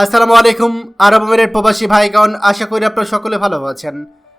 আসসালামু আলাইকুম, আরব আমিরের প্রবাসী ভাইগণ, আশা করি আপনারা সকলে ভালো আছেন।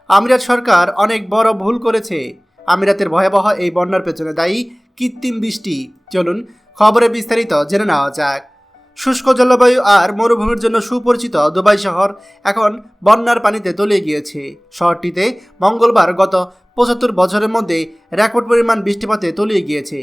আমিরাত সরকার অনেক বড় ভুল করেছে। আমিরাতের ভয়াবহ এই বন্যার পেছনে দায়ী কৃত্রিম বৃষ্টি। চলুন খবরে বিস্তারিত জেনে নেওয়া যাক। শুষ্ক জলবায়ু আর মরুভূমির জন্য সুপরিচিত দুবাই শহর এখন বন্যার পানিতে তলিয়ে গিয়েছে। শহরটিতে মঙ্গলবার গত পঁচাত্তর বছরের মধ্যে রেকর্ড পরিমাণ বৃষ্টিপাতে তলিয়ে গিয়েছে।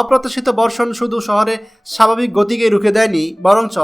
অপ্রত্যাশিত বর্ষণ শুধু শহরে স্বাভাবিক গতিকে রুখে দেয়নি, বরঞ্চ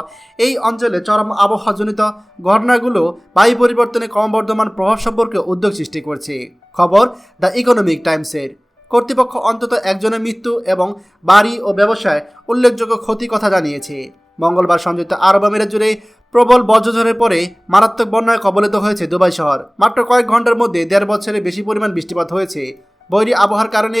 এই অঞ্চলে চরম আবহাওয়াজনিত ঘটনাগুলো বায়ু পরিবর্তনে ক্রমবর্ধমান প্রভাব সম্পর্কে উদ্যোগ সৃষ্টি করছে। খবর দ্য ইকোনমিক টাইমসের কর্তৃপক্ষ অন্তত একজনের মৃত্যু এবং বাড়ি ও ব্যবসায় উল্লেখযোগ্য ক্ষতি কথা জানিয়েছে। মঙ্গলবার সংযুক্ত আরব আমিরাত জুড়ে প্রবল বজ্রঝড়ের পরে মারাত্মক বন্যায় কবলিত হয়েছে দুবাই শহর। মাত্র কয়েক ঘণ্টার মধ্যে দেড় বছরের বেশি পরিমাণ বৃষ্টিপাত হয়েছে। বৈরী আবহাওয়ার কারণে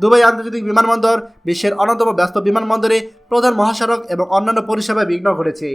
দুবাই আন্তর্জাতিক বিমানবন্দর বিশ্বের অন্যতম ব্যস্ত বিমানবন্দরে প্রধান মহাসড়ক এবং অন্যান্য পরিষেবায় বিঘ্ন ঘটেছে।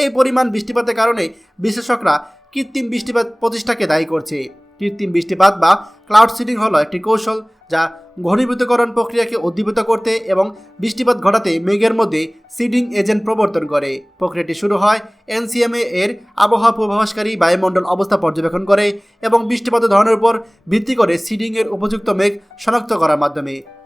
এই পরিমাণ বৃষ্টিপাতের কারণে বিশ্লেষকরা কৃত্রিম বৃষ্টিপাত প্রতিষ্ঠাকে দায়ী করছে। কৃত্রিম বৃষ্টিপাত বা ক্লাউড সিডিং হলো একটি কৌশল যা ঘনীভূতকরণ প্রক্রিয়াকে উদ্দীপিত করতে এবং বৃষ্টিপাত ঘটাতে মেঘের মধ্যে সিডিং এজেন্ট প্রবর্তন করে। প্রক্রিয়াটি শুরু হয় এনসিএমএ এর আবহাওয়া পূর্বাভাসকারী বায়ুমণ্ডল অবস্থা পর্যবেক্ষণ করে এবং বৃষ্টিপাতের ধরনের উপর ভিত্তি করে সিডিংয়ের উপযুক্ত মেঘ শনাক্ত করার মাধ্যমে।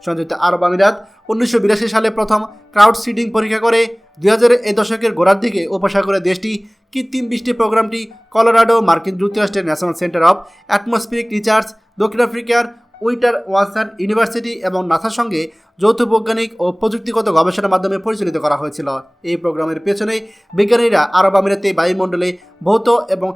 সংযুক্ত আরব আমিরাত উনিশশো বিরাশি সালে প্রথম ক্রাউড সিডিং পরীক্ষা করে। দুই হাজারের এই দশকের গোড়ার দিকে উপসাগরের দেশটি কৃত্রিম বৃষ্টি প্রোগ্রামটি কলোরাডো মার্কিন যুক্তরাষ্ট্রের National Center of Atmospheric research দক্ষিণ আফ্রিকার উইটার ওয়াসান ইউনিভার্সিটি এবং নাসার সঙ্গে যৌথ বৈজ্ঞানিক ও প্রযুক্তিগত গবেষণার মাধ্যমে পরিচালিত করা হয়েছিল। এই প্রোগ্রামের পেছনে বিজ্ঞানীরা আরব আমিরাতে বায়ুমণ্ডলে ভৌত এবং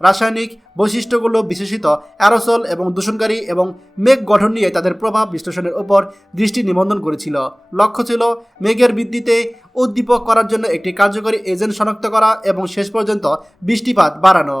রাসায়নিক বৈশিষ্ট্যগুলো বিশেষিত অ্যারোসল এবং দূষণকারী এবং মেঘ গঠন নিয়ে তাদের প্রভাব বিশ্লেষণের উপর দৃষ্টি নিবন্ধন করেছিল। লক্ষ্য ছিল মেঘের বৃদ্ধিতে উদ্দীপক করার জন্য একটি কার্যকরী এজেন্ট শনাক্ত করা এবং শেষ পর্যন্ত বৃষ্টিপাত বাড়ানো।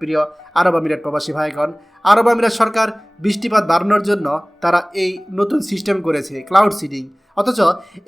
প্রিয় আরব আমিরাত প্রবাসী ভাইগণ, আরব আমিরাত সরকার বৃষ্টিপাত বাড়ানোর জন্য তারা এই নতুন সিস্টেম করেছে ক্লাউড সিডিং অথচ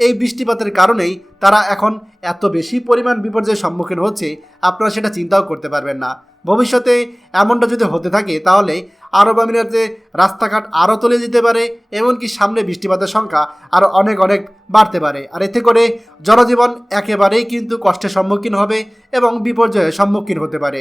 এই বৃষ্টিপাতের কারণেই তারা এখন এত বেশি পরিমাণ বিপর্যয়ের সম্মুখীন হচ্ছে, আপনারা সেটা চিন্তাও করতে পারবেন না। ভবিষ্যতে এমনটা যদি হতে থাকে, তাহলে আরব আমিরাতে রাস্তাঘাট আরও তলে যেতে পারে, এমনকি সামনে বৃষ্টিপাতের সংখ্যা আরও অনেক অনেক বাড়তে পারে। আর এতে করে জনজীবন একেবারেই কিন্তু কষ্টের সম্মুখীন হবে এবং বিপর্যয়ের সম্মুখীন হতে পারে।